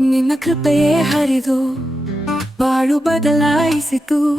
ನಿನ್ನ ಕೃಪೆಯೇ ಹರಿದು ಬಾಳು ಬದಲಾಯಿಸಿತು.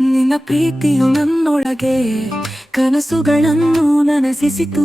ನಿನ್ನ ಪ್ರೀತಿಯು ನನ್ನೊಳಗೆ ಕನಸುಗಳನ್ನು ನನಸಿಸಿತು.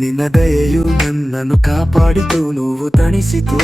ನಿನ್ನ ದಯೆಯು ನನ್ನನ್ನು ಕಾಪಾಡಿತು ನೋವು ತಣಿಸಿತು.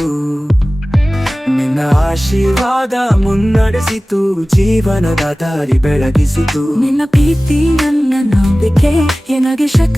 ನಿನ್ನ ಆಶೀರ್ವಾದ ಮುನ್ನಡೆಸಿತು ಜೀವನದ ದಾರಿ ಬೆಳಗಿಸಿತು. ನಿನ್ನ ಪ್ರೀತಿ ನನ್ನ ನಂಬಿಕೆ ನನಗೆ ಶಕ್ತಿ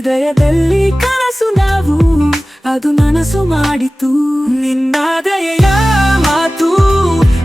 ಹೃದಯದಲ್ಲಿ ಕನಸು ನಾವು, ಅದು ನನಸು ಮಾಡಿತು. ನಿನ್ನ ದಯೆಯ ಮಾತು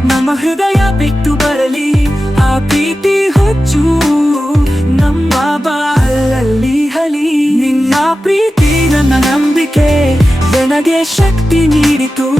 ನಮ್ಮ ಹೃದಯ ಬಿಟ್ಟು ಬರಲಿ. ಆ ಪ್ರೀತಿ ಹೊಚ್ಚು ನಮ್ಮ ಬಾಳಲ್ಲಿ ಹಲಿ. ನಿನ್ನ ಪ್ರೀತಿ, ನನ್ನ ನಂಬಿಕೆ ನನಗೆ ಶಕ್ತಿ ನೀಡಿತು.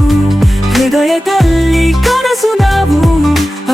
ಹೃದಯದಲ್ಲಿ ಕನಸು ನಾವು,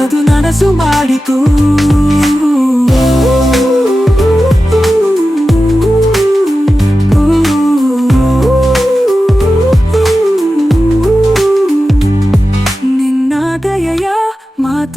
ಅದು ನನಸು ಮಾಡಿತು.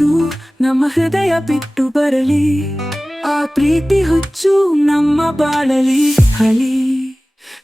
ಮಾತು ನಮ್ಮ ಹೃದಯ ಬಿಟ್ಟು ಬರಲಿ. ಆ ಪ್ರೀತಿ ಹುಚ್ಚು ನಮ್ಮ ಬಾಳಲಿ. ಹಳಿ,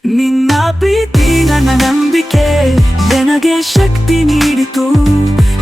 ನಿನ್ನ ಪ್ರೀತಿ ನನ್ನ ನಂಬಿಕೆ. ನನಗೆ ಶಕ್ತಿ ನೀಡಿತು.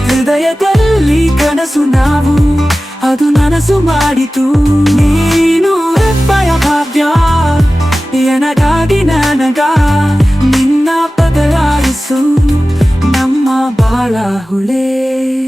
ಹೃದಯದಲ್ಲಿ ಕನಸು ನಾವು, ಅದು ನನಸು ಮಾಡಿತು. ನೀನು ಅಪ್ಪಯ ಭಾವ್ಯ, ಎನಗಾಗಿ ನನಗ ನಿನ್ನ ಬದಲಾಯಿಸು. ನಮ್ಮ ಬಾಳ ಹುಳೇ.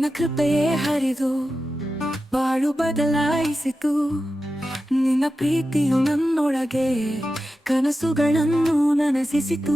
ನಿನ್ನ ಕೃಪೆಯೇ ಹರಿದು ಬಾಳು ಬದಲಾಯಿಸಿತು. ನಿನ್ನ ಪ್ರೀತಿಯು ನನ್ನೊಳಗೆ ಕನಸುಗಳನ್ನು ನನಸಿಸಿತು.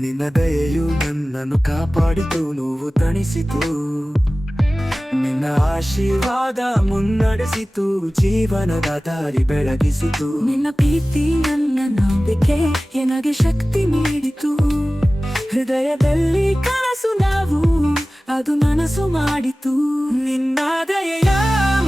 ನಿನ್ನ ದಯೆಯು ನನ್ನನ್ನು ಕಾಪಾಡಿತು, ನೋವು ತಣಿಸಿತು. ನಿನ್ನ ಆಶೀರ್ವಾದ ಮುನ್ನಡೆಸಿತು, ಜೀವನದ ದಾರಿ ಬೆಳಗಿಸಿತು. ನಿನ್ನ ಪ್ರೀತಿ ನನ್ನ ನಂಬಿಕೆ, ನನಗೆ ಶಕ್ತಿ ನೀಡಿತು. ಹೃದಯದಲ್ಲಿ ಕನಸು ನಾವು, ಅದು ನನಸು ಮಾಡಿತು. ನಿನ್ನ ದಯೆಯ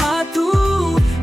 ಮಾತು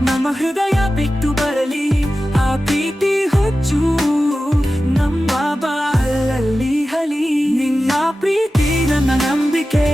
ನಮ್ಮ ಹೃದಯ ಬಿಟ್ಟು ಬರಲಿ, ಆ ಪ್ರೀತಿ ಹೊಚ್ಚು ನಮ್ಮ ಬಾಳಲ್ಲಿ ಹಲಿ. ನಿನ್ನ ಪ್ರೀತಿ, ನನ್ನ ನಂಬಿಕೆ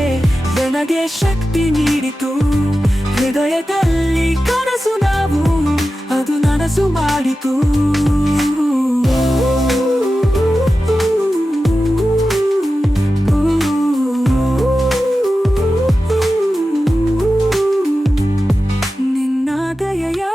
ನನಗೆ ಶಕ್ತಿ ಹೃದಯದಲ್ಲಿ ಕನಸು ನಾವು, ಅದು ನನಸು ಮಾಡಿತು. ನಿನ್ನ ದಯೆಯ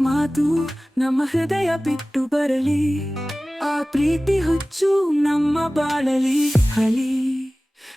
ಮಾತು ನಮ್ಮ ಹೃದಯ ಬಿಟ್ಟು ಬರಲಿ. ಆ ಪ್ರೀತಿ ಹುಚ್ಚು ನಮ್ಮ ಬಾಳಲಿ. ಹಳಿ,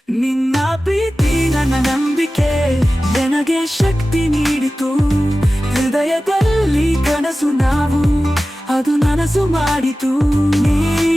ನಿನ್ನ ಪ್ರೀತಿ ನನ್ನ ನಂಬಿಕೆ ನನಗೆ ಶಕ್ತಿ ನೀಡಿತು. ಹೃದಯದಲ್ಲಿ ಕನಸು ನಾವು ಅದು ನನಸು ಮಾಡಿತು. ನೀ